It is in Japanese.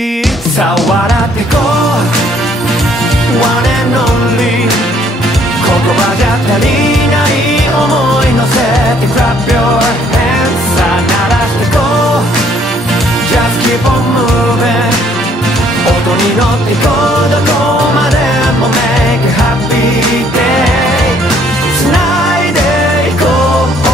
さあ笑ってこう One and only 言葉じゃ足りない思い乗せて Clap your hands さあ鳴らしてこう Just keep on moving 音に乗ってこう